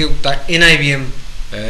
के गुप्ता एन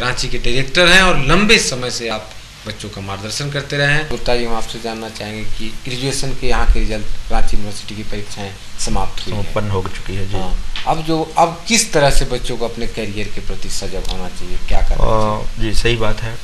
रांची के डायरेक्टर हैं और लंबे समय से आप बच्चों का मार्गदर्शन करते रहे हैं। गुप्ता जी हम आपसे जानना चाहेंगे कि ग्रेजुएशन के यहाँ के रिज़ल्ट रांची यूनिवर्सिटी की परीक्षाएँ समाप्त हुई संपन्न हो चुकी है जी। हाँ। अब जो अब किस तरह से बच्चों को अपने करियर के प्रति सजग होना चाहिए? क्या करना चाहिए? जी सही बात है।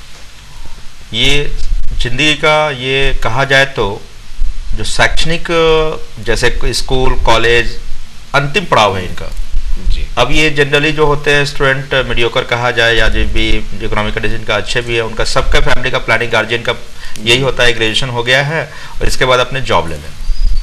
ये ज़िंदगी का ये कहा जाए तो जो शैक्षणिक जैसे स्कूल कॉलेज अंतिम पड़ाव है इनका। अब ये जनरली जो होते हैं स्टूडेंट मीडियोकर कहा जाए या जो भी इकोनॉमिक कंडीशन का अच्छे भी है उनका सबका फैमिली का प्लानिंग गार्जियन का यही होता है ग्रेजुएशन हो गया है और इसके बाद अपने जॉब ले लें।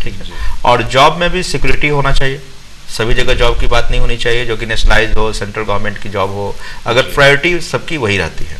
ठीक है? और जॉब में भी सिक्योरिटी होना चाहिए। सभी जगह जॉब की बात नहीं होनी चाहिए जो कि नेशनलाइज हो सेंट्रल गवर्नमेंट की जॉब हो। अगर प्रायोरिटी सबकी वही रहती है।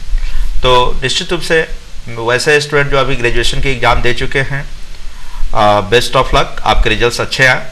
तो निश्चित रूप से वैसे स्टूडेंट जो अभी ग्रेजुएशन के एग्ज़ाम दे चुके हैं बेस्ट ऑफ़ लक आपके रिजल्ट्स अच्छे आए।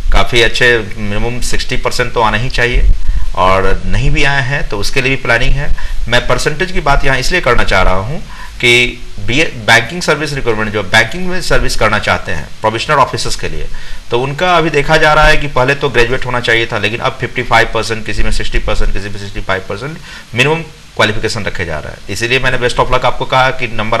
काफ़ी अच्छे मिनिमम 60 परसेंट तो आना ही चाहिए। और नहीं भी आए हैं तो उसके लिए भी प्लानिंग है। मैं परसेंटेज की बात यहाँ इसलिए करना चाह रहा हूँ कि बी बैंकिंग सर्विस रिक्वायरमेंट जो बैंकिंग में सर्विस करना चाहते हैं प्रोविशनल ऑफिसर्स के लिए। तो उनका अभी देखा जा रहा है कि पहले तो ग्रेजुएट होना चाहिए था, लेकिन अब 55 परसेंट किसी में 60 परसेंट किसी में 65 परसेंट मिनिमम क्वालिफिकेशन रखे जा रहा है। इसीलिए मैंने बेस्ट ऑफ़ लक आपको कहा कि नंबर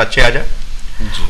अच्छे आ जाए।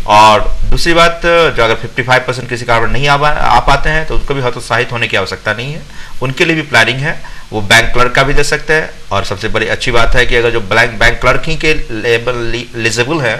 और दूसरी बात जो अगर 55 परसेंट किसी कारण नहीं आ, आ पाते हैं तो उनको भी हतोत्साहित होने की आवश्यकता नहीं है। उनके लिए भी प्लानिंग है। वो बैंक क्लर्क का भी दे सकते हैं। और सबसे बड़ी अच्छी बात है कि अगर जो बैंक बैंक क्लर्क ही के लेबल एलिजिबल है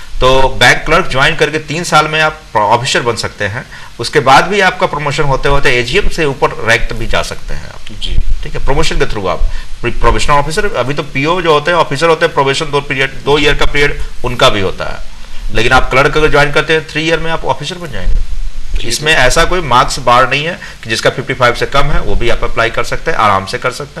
तो बैंक क्लर्क ज्वाइन करके तीन साल में आप ऑफिसर बन सकते हैं। उसके बाद भी आपका प्रमोशन होते होते एजीएम से ऊपर रैंक तक भी जा सकते हैं आप। जी। ठीक है प्रमोशन के थ्रू आप। प्रोफेशनल ऑफिसर अभी तो पीओ जो होते हैं ऑफिसर होते हैं प्रोबेशन दो पीरियड दो ईयर का पीरियड उनका भी होता है। लेकिन आप क्लर्क अगर ज्वाइन करते हैं थ्री ईयर में आप ऑफिसर बन जाएँगे। इसमें ऐसा कोई मार्क्स बार नहीं है कि जिसका 55 से कम है वो भी आप अप्लाई कर सकते हैं आराम से कर सकते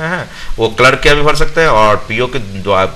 हैं। वो क्लर्क के भी भर सकते हैं और पीओ के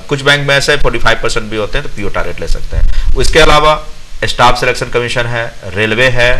कुछ बैंक में ऐसे 45 परसेंट भी होते हैं तो पीओ टारगेट ले सकते हैं। उसके अलावा स्टाफ सिलेक्शन कमीशन है रेलवे है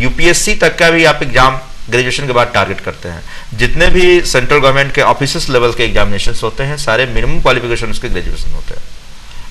यूपीएससी तक का भी आप एग्ज़ाम ग्रेजुएशन के बाद टारगेट करते हैं। जितने भी सेंट्रल गवर्नमेंट के ऑफ़िस लेवल के एग्जामिनेशन होते हैं सारे मिनिमम क्वालिफिकेशन उसके ग्रेजुएशन होते हैं।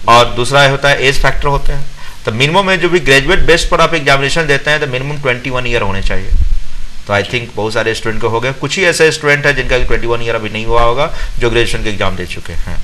और दूसरा होता है एज फैक्टर होते हैं। तो मिनिमम में जो भी ग्रेजुएट बेस पर आप एग्जामिनेशन देते हैं तो मिनिमम ट्वेंटी वन ईयर होने चाहिए। तो आई थिंक बहुत सारे स्टूडेंट को हो गए। कुछ ही ऐसे स्टूडेंट है जिनका ट्वेंटी वन ईयर अभी नहीं हुआ होगा जो ग्रेजुएशन के एग्ज़ाम दे चुके हैं।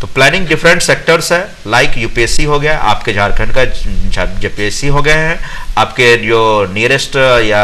तो प्लानिंग डिफरेंट सेक्टर्स है। लाइक यूपीएससी हो गया आपके झारखंड का जेपीएससी हो गए हैं। आपके जो नियरेस्ट या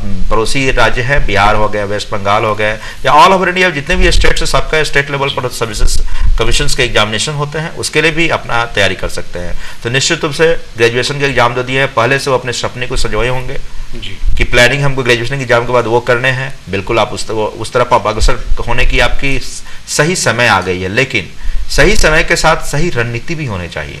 पड़ोसी राज्य है बिहार हो गया वेस्ट बंगाल हो गए या ऑल ओवर इंडिया जितने भी स्टेट्स है सबका स्टेट लेवल पर सर्विसेज़ कमीशन के एग्जामिनेशन होते हैं उसके लिए भी अपना तैयारी कर सकते हैं। तो निश्चित रूप से ग्रेजुएशन के एग्ज़ाम जो दिए हैं पहले से वो अपने सपने को सजोए होंगे जी। कि प्लानिंग हमको ग्रेजुएशन के एग्ज़ाम के बाद वो करने हैं। बिल्कुल आप उस उस तरफ़ आप अग्रसर होने की आपकी सही समय आ गई है लेकिन सही समय के साथ सही रणनीति भी होनी चाहिए।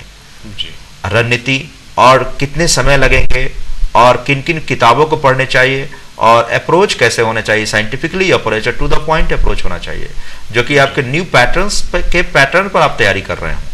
जी। रणनीति और कितने समय लगेंगे और किन किन किताबों को पढ़ने चाहिए और अप्रोच कैसे होने चाहिए? Scientifically approach to the point approach होना चाहिए। जो कि आपके न्यू पैटर्न्स के पैटर्न पर आप तैयारी कर रहे हैं।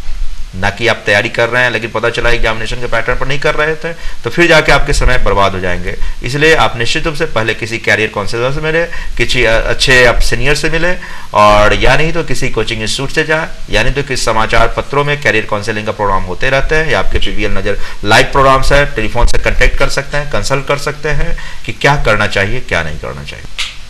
ना कि आप तैयारी कर रहे हैं, लेकिन पता चला एग्जामिनेशन के पैटर्न पर नहीं कर रहे थे तो फिर जाके आपके समय बर्बाद हो जाएँगे। इसलिए आप निश्चित रूप से पहले किसी कैरियर काउंसिलर से मिले, किसी अच्छे आप सीनियर से मिले, और या नहीं तो किसी कोचिंग इंस्टीट्यूट से जाए, या नहीं तो किसी समाचार पत्रों में कैरियर काउंसिलिंग का प्रोग्राम होते रहते हैं, या आपके पी नज़र लाइव प्रोग्राम्स है टेलीफोन से कंटेक्ट कर सकते हैं कंसल्ट कर सकते हैं कि क्या करना चाहिए, क्या नहीं करना चाहिए।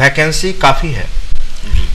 वैकेंसी काफ़ी है।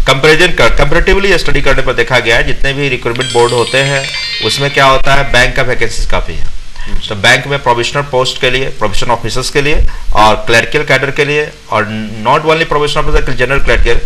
कंपेरिजन कर कंपेरेटिवली स्टडी करने पर देखा गया है जितने भी रिक्रूटमेंट बोर्ड होते हैं उसमें क्या होता है बैंक का वैकेंसीज काफ़ी है। तो बैंक में प्रोविशनल पोस्ट के लिए प्रोविशनल ऑफिसर्स के लिए और क्लर्कियल कैडर के लिए और not only provisional officer general clerical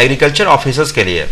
agriculture officers के लिए।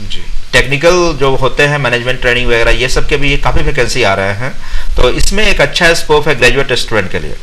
जी। टेक्निकल जो होते हैं मैनेजमेंट ट्रेनिंग वगैरह ये सब के भी ये काफ़ी वैकेंसी आ रहे हैं। तो इसमें एक अच्छा स्कोप है ग्रेजुएट स्टूडेंट के लिए।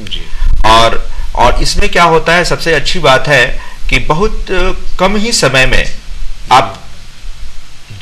जी। और और इसमें क्या होता है सबसे अच्छी बात है कि बहुत कम ही समय में आप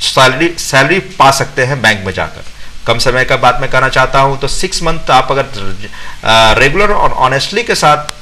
सैलरी सैलरी पा सकते हैं बैंक में जाकर। कम समय का बात मैं कहना चाहता हूँ तो सिक्स मंथ आप अगर रेगुलर और ऑनेस्टली के साथ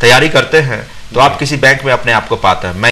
तैयारी करते हैं तो आप किसी बैंक में अपने आप को पाते हैं।